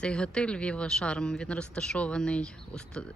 Цей готель Віва Шарм він розташований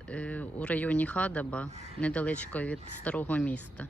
е, у районі Хадаба, недалечко від старого міста.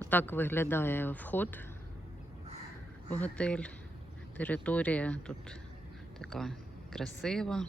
Отак виглядає вход в готель. Територія тут така красива.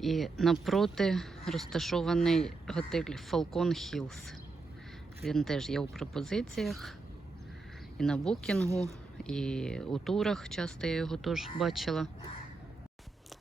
І напроти розташований готель Falcon Hills. Він теж є у пропозиціях і на букінгу, і у турах часто я його теж бачила.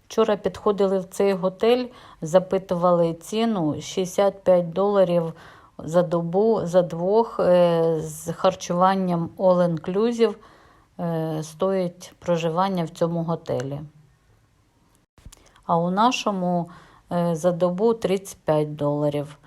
Вчора підходили в цей готель, запитували ціну 65 доларів за добу за двох е, з харчуванням all inclusive е, стоїть проживання в цьому готелі. А у нашому е, за добу 35 доларів,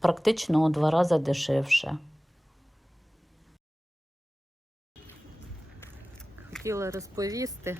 практично у два рази дешевше. Хотіла розповісти,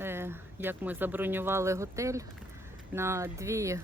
е, як ми забронювали готель на дві е,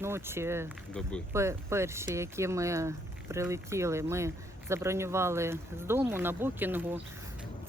ночі доби. Перші, які ми прилетіли, ми забронювали з дому на букінгу.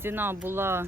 Ціна була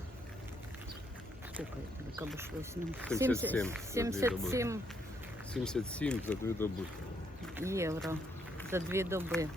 яка обійшлось нам? 77 за дві доби. 77 77 за дві доби. євро за дві доби.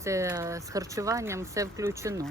Це з харчуванням все включено.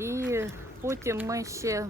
І потім ми ще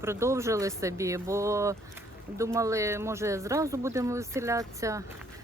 продовжили собі, бо думали, може зразу будемо виселятися,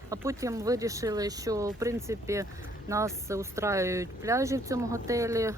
а потім вирішили, що в принципі нас устраюють пляжі в цьому готелі.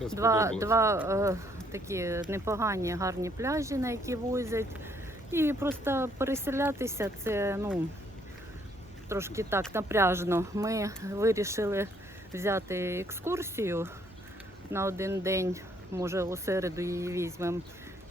Два, два е, такі непогані, гарні пляжі, на які возять. І просто переселятися це ну, трошки так напряжно. Ми вирішили взяти екскурсію на один день, може у середу її візьмемо.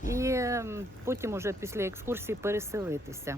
І ем, потім уже після екскурсії переселитися.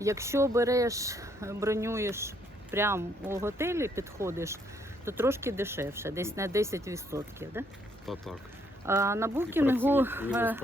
Якщо береш, бронюєш прямо у готелі, підходиш, то трошки дешевше, десь на 10%. Да? Та так. А на букінгу, е,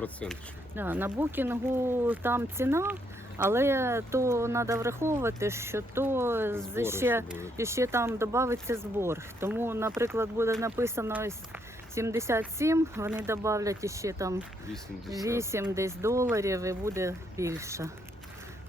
да, на букінгу там ціна, але то треба враховувати, що то Збори ще, ще там додається збор. Тому, наприклад, буде написано ось 77, вони додають іще там 80. 8 десь доларів і буде більше.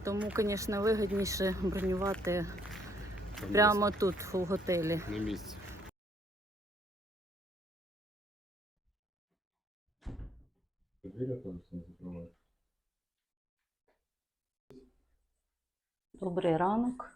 Тому, звісно, вигідніше бронювати Там прямо тут, у готелі. На місці. Добрий ранок.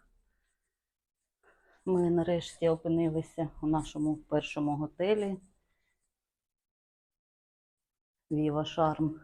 Ми нарешті опинилися у нашому першому готелі. Віва Шарм.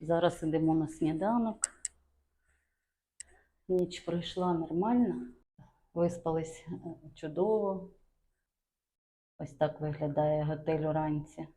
Зараз йдемо на сніданок. Ніч пройшла нормально. Виспались е, чудово. Ось так виглядає готель уранці.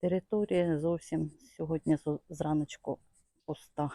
Територія зовсім сьогодні зраночку пуста.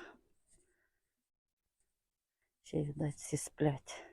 Ще, видать, всі сплять.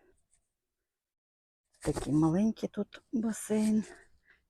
Такий маленький тут басейн.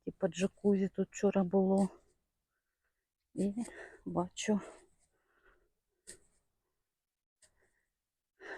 Типа джакузі тут вчора було. І бачу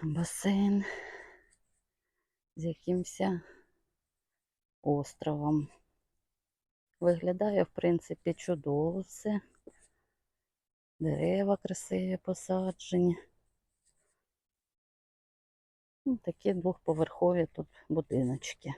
басейн з якимось островом. Виглядає, в принципі, чудово все. Дерева красиві посаджені. Ну, такі двохповерхові тут будиночки.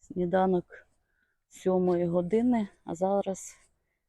Сніданок сьомої години, а зараз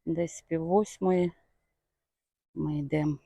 десь пів восьмої ми йдемо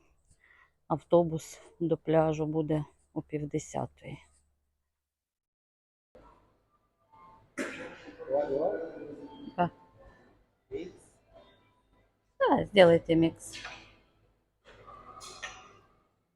автобус до пляжу буде о півдесятої. Да, сделайте микс.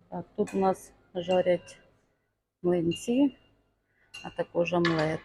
Так, тут у нас жарять млинці, а також омлет.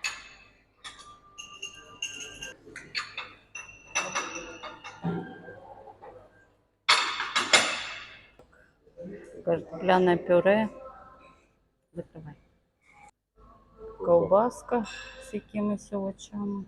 Картопляне пюре. Закривай. Ковбаска з якимись овочами.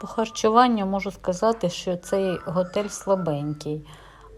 По харчуванню можу сказати, що цей готель слабенький.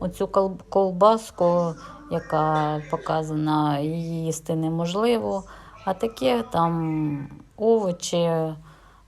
Оцю кол- ковбаску, яка показана, її їсти неможливо. А таке там овочі,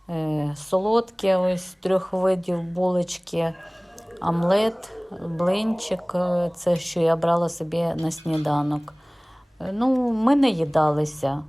е, солодкі, ось трьох видів булочки, омлет, блинчик. е, Це що я брала собі на сніданок. Е, Ну, ми не їдалися.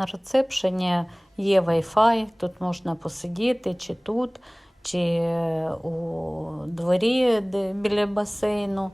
На рецепшені є Wi-Fi, тут можна посидіти, чи тут, чи е, у дворі де, біля басейну.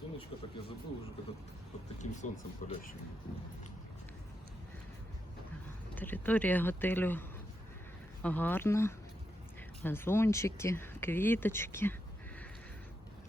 Сонечко так я забыл уже, когда под таким солнцем палящим. Територія готелю гарна. Газончики, квіточки.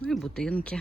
Ну і будинки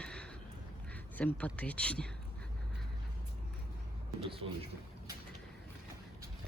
симпатичні. Сонечко.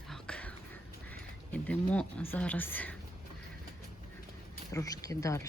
Так, ідемо зараз трошки далі.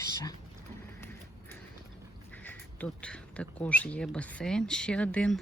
Тут також є басейн ще один.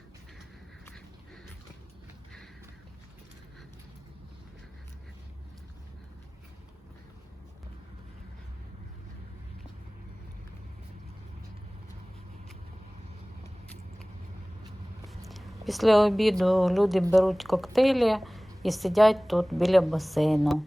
Після обіду люди беруть коктейлі і сидять тут біля басейну.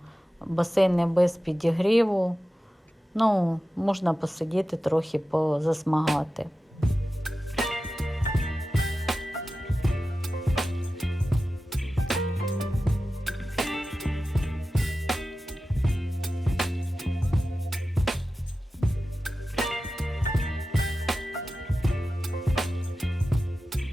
Басейн не без підігріву. Ну, можна посидіти трохи позасмагати.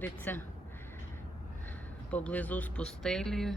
Знаходиться поблизу з пустелею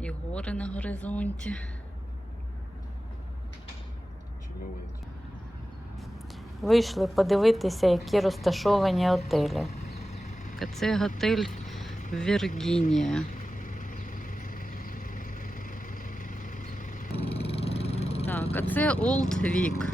і гори на горизонті. Вийшли подивитися, які розташовані готелі. Це готель Віргінія. Так, а це Old Vic.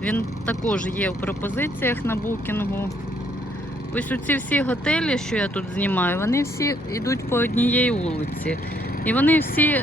Він також є в пропозиціях на букінгу. Ось оці всі готелі, що я тут знімаю, вони всі йдуть по однієї вулиці. І вони всі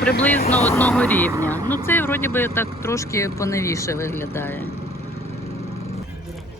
приблизно одного рівня. Ну, цей вроді би так трошки поновіше виглядає.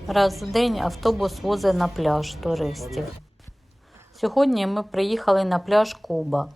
Раз в день автобус возить на пляж туристів. Сьогодні ми приїхали на пляж Куба.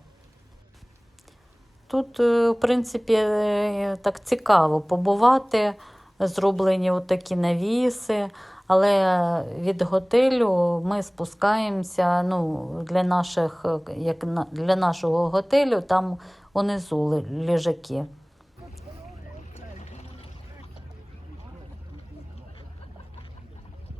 Тут, е, в принципі, е, так цікаво побувати. Зроблені отакі навіси, але від готелю ми спускаємося. Ну, для, наших, як для нашого готелю там унизу ліжаки.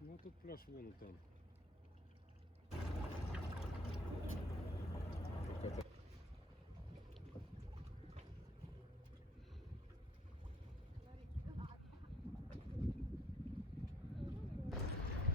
Ну тут пляж вон там.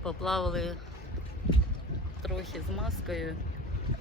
Поплавали трохи з маскою.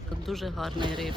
Тут дуже гарний риб.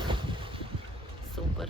Супер.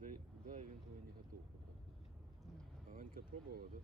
Ну, вот да, він того не готов пока. пробувала, так? пробовала, да?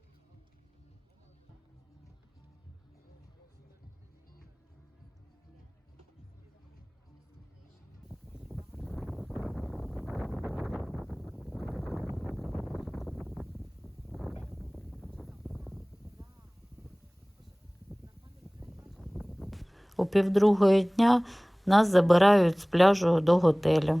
У півдругої дня нас забирають з пляжу до готелю.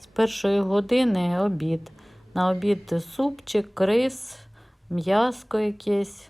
З першої години обід. На обід супчик, рис, м'яско якесь.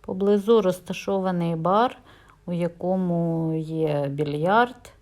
Поблизу розташований бар, у якому є більярд.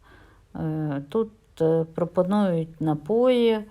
Е, Тут е, пропонують напої,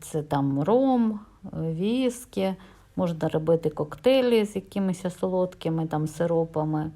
це там ром, е, віскі, можна робити коктейлі з якимись солодкими там сиропами.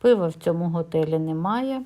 Пива в цьому готелі немає,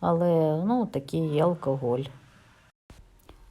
але ну, такий є алкоголь.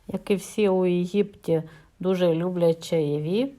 Як і всі у Єгипті, дуже люблять чаєві.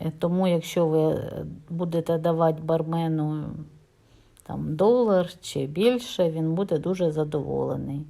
Е, Тому, якщо ви будете давати бармену там, долар чи більше, він буде дуже задоволений.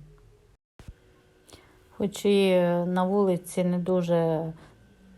Хоч і на вулиці не дуже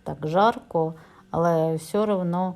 так жарко, але все одно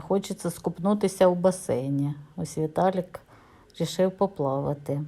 хочеться скупнутися у басейні. Ось Віталік вирішив поплавати.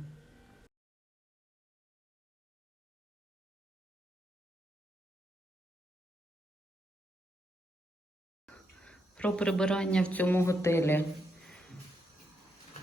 Про прибирання в цьому готелі.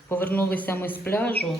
Повернулися ми з пляжу.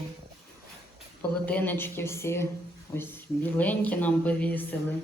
Полотенечки всі ось біленькі нам повісили.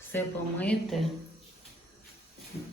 Все помити.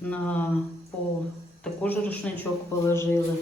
На пол також рушничок положили.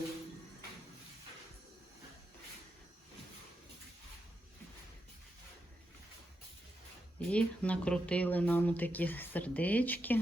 І накрутили нам такі сердечки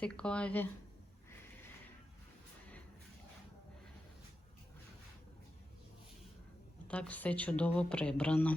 цікаві. Так все чудово прибрано.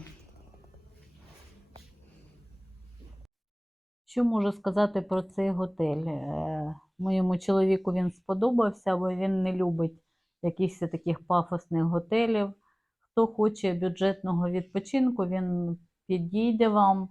Що можу сказати про цей готель? Е, Моєму чоловіку він сподобався, бо він не любить якихось таких пафосних готелів. Хто хоче бюджетного відпочинку, він підійде вам.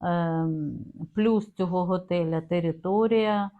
Ем, Плюс цього готеля територія,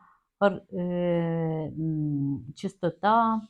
е, чистота,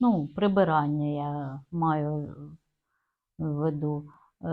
ну, прибирання я маю в виду. Е,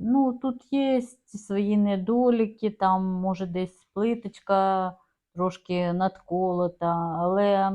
ну, тут є свої недоліки, там може десь плиточка трошки надколота, але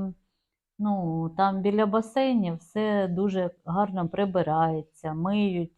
ну, там біля басейнів все дуже гарно прибирається, миють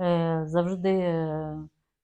е, завжди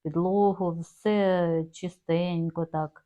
підлогу, все чистенько так.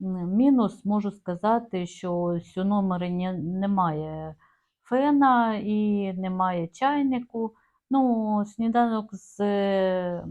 Мінус можу сказати, що ось у номері немає фена і немає чайнику. Ну, сніданок з е,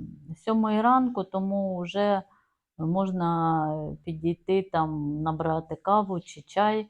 сьомої ранку, тому вже можна підійти там, набрати каву чи чай.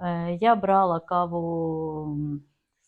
Е, Я брала каву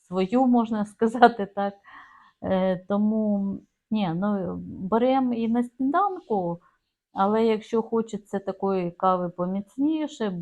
свою, можна сказати так. Е, Тому ні, ну, беремо і на сніданку, але якщо хочеться такої кави поміцніше,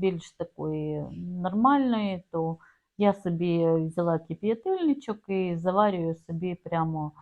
більш такої нормальної, то я собі взяла кип'ятильничок і заварюю собі прямо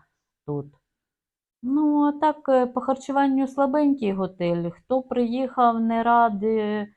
тут. Ну, а так, е, по харчуванню слабенький готель. Хто приїхав не ради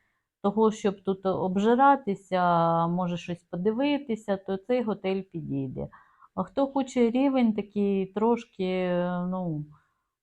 того, щоб тут обжиратися, може щось подивитися, то цей готель підійде. А хто хоче рівень такий трошки, е, ну,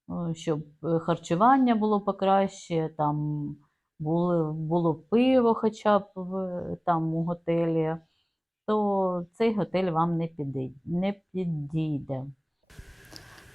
е, щоб е, харчування було покраще, там було, було пиво хоча б там у готелі, то цей готель вам не підійде. Не підійде.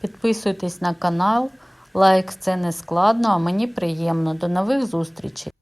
Підписуйтесь на канал. Лайк це не складно, а мені приємно. До нових зустрічей.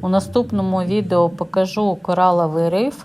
У наступному відео покажу кораловий риф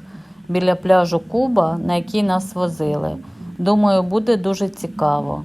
біля пляжу Куба, на який нас возили. Думаю, буде дуже цікаво.